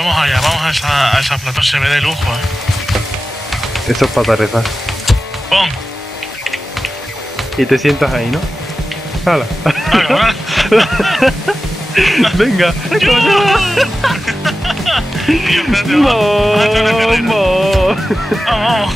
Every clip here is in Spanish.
vamos allá, vamos a esa, a esa platón, se ve de lujo, eh. Eso es para aterrizar. ¡Pum! Y te sientas ahí, ¿no? ¡Hala! Venga, Venga. Yo, espérate, hacer una carrera. Mo, Vamos,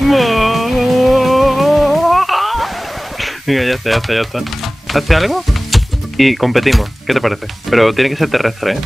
mo. Venga, ya está, ya está, ya está. ¿Hace algo? Y competimos. ¿Qué te parece? Pero tiene que ser terrestre, ¿eh?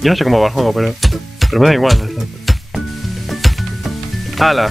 Yo no sé cómo va el juego, pero... Pero me da igual. no. ¡Hala!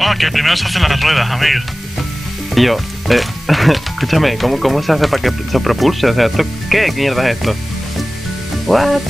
Ah, que primero se hacen las ruedas, amigos. Y yo, eh, escúchame, ¿cómo, ¿cómo se hace para que se propulse? O sea, ¿esto qué mierda es esto? What?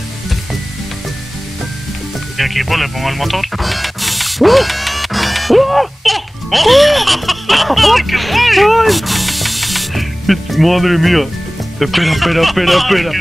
Y aquí pues le pongo el motor. ¡Uh! ¡Uh! ¡Oh! ¡Ay, qué guay! Madre mía. Espera, espera, espera, espera.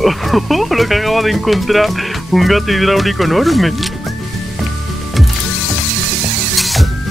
Lo que acabo de encontrar, un gato hidráulico enorme.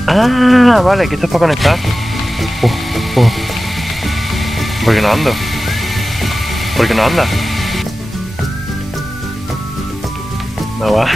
Ah, vale, que esto es para conectar. Oh, oh. ¿Por qué no ando? ¿Por qué no anda? No va.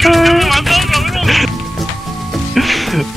Qué ha matado, cabrón!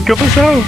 ¿Qué ha pasado?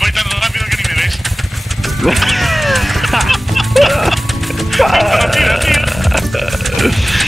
Voy tan rápido que ni me ves.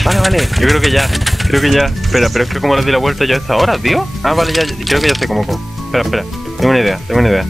Vale, vale. Yo creo que ya. Creo que ya. Espera, pero es que como le di la vuelta ya a esta hora, tío. Ah, vale, ya. ya- Creo que ya sé cómo. Espera, espera. Tengo una idea, tengo una idea.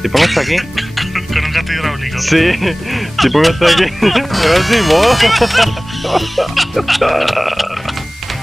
Si pongo esto aquí. Con, un gato hidráulico. Sí. Si pongo esto aquí. Me va mo.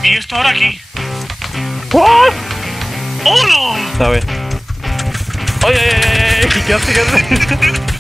Y esto ahora aquí. What? ¡Holo! A ver. Oye, oye, oye. ¿Qué hace? ¿Qué hace?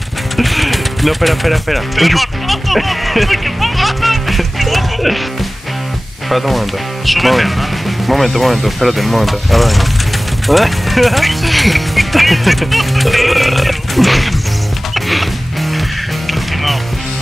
No, espera, espera, espera. Espérate un momento. Súbete, Momento, ¿no? momento, momento. Espérate un momento. Ahora vengo.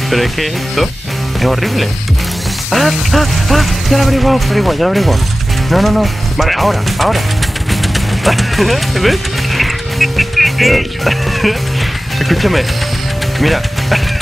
Pero es que esto es horrible. Ah, ah, ah, ya lo averiguado, pero igual, ya lo averiguado. No, no, no. Vale, ahora, ahora. ¿Ves? Escúchame. Mira.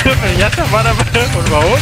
pero ya está, para, para, por favor.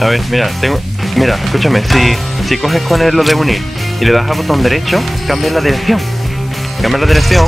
A ver, mira, tengo. Mira, escúchame, si, si coges con él lo de unir y le das al botón derecho, cambia la dirección. Cambia la dirección.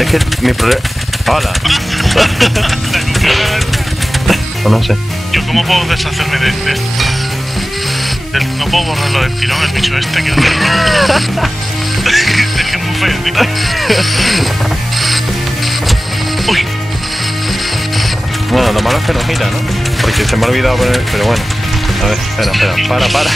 Es que mi problema. ¡Hola! O no sé. Yo, ¿cómo puedo deshacerme de, de esto? Del- no puedo borrarlo del tirón, el bicho este que Es que es muy feo, tío. Uy, Bueno, lo malo es que no gira, ¿no? Porque se me ha olvidado poner. Pero bueno. A ver, espera, espera. Para, para.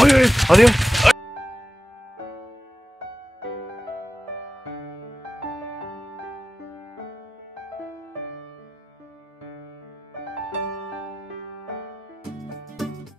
¡Oye, oye! ¡Adiós!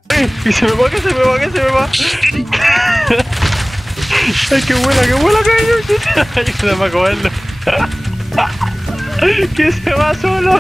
¡Ay! ¡Que se me va, que se me va, que se me va! ¡Ay, qué buena, qué buena, que Ayúdame a cogerlo. ¡Que se va solo!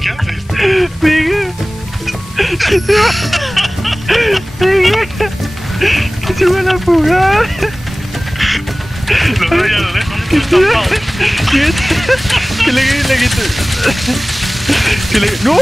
¿qué haces? Miguel, que se va. Miguel, que se van a fugar. Lo veo ya a lo lejos, Que, se va. que, le le quito. Que le. ¡No!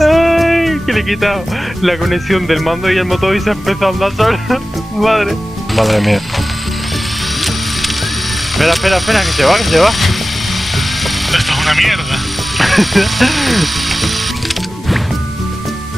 Ay, que le he quitado la conexión del mando y el motor y se ha empezado a andar solo. Madre. Madre mía. Espera, espera, espera, que se va, que se va. Esto es una mierda.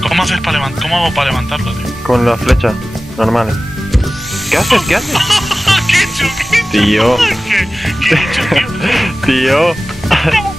¿Cómo haces para levantar? ¿Cómo hago para levantarlo, tío? Con las flechas normales. ¿Qué haces? ¿Qué haces? ¿Qué he hecho? ¿Qué he hecho? Tío, ¿Qué, qué he hecho, tío? tío.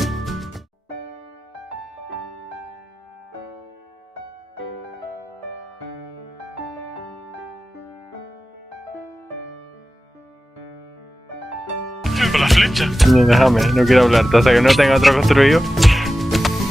Con la flecha. No, Déjame, no quiero hablarte hasta que no tenga otro construido.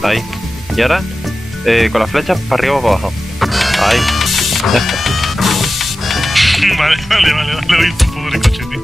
Ahí. Y ahora, eh, con las flechas para arriba o para abajo. Ahí. Ya está. Vale, vale, vale, vale. Oye, tu pobre coche, tío.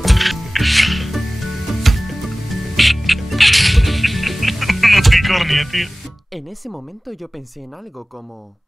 Un unicornio, tío. En ese momento yo pensé en algo como...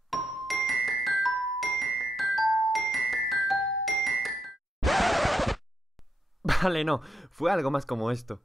Vale, no, fue algo más como esto.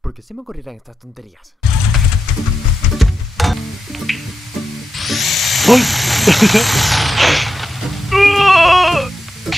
¿Por qué se me ocurrirán estas tonterías?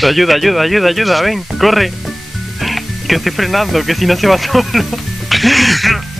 Ayuda, ayuda, ayuda, ayuda, ven, corre. Que estoy frenando, que si no se va solo.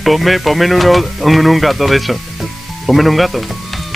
ponme, ponme uno, en un gato de eso. Ponme en un gato.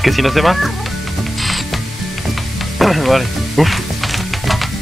Que si no se va. vale. Uf.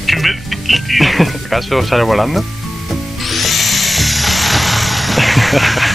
Qué imbécil, tío. ¿Acaso sale volando?